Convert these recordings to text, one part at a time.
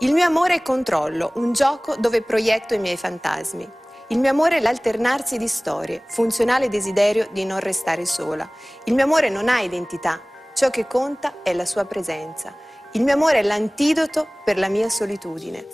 Il mio amore è controllo, un gioco dove proietto i miei fantasmi. Il mio amore è l'alternarsi di storie, funzionale desiderio di non restare sola. Il mio amore non ha identità, ciò che conta è la sua presenza. Il mio amore è l'antidoto per la mia solitudine.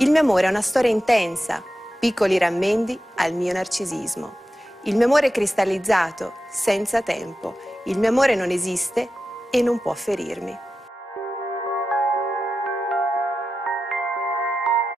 Il mio amore è una storia intensa, piccoli rammendi al mio narcisismo. Il mio amore è cristallizzato, senza tempo. Il mio amore non esiste e non può ferirmi.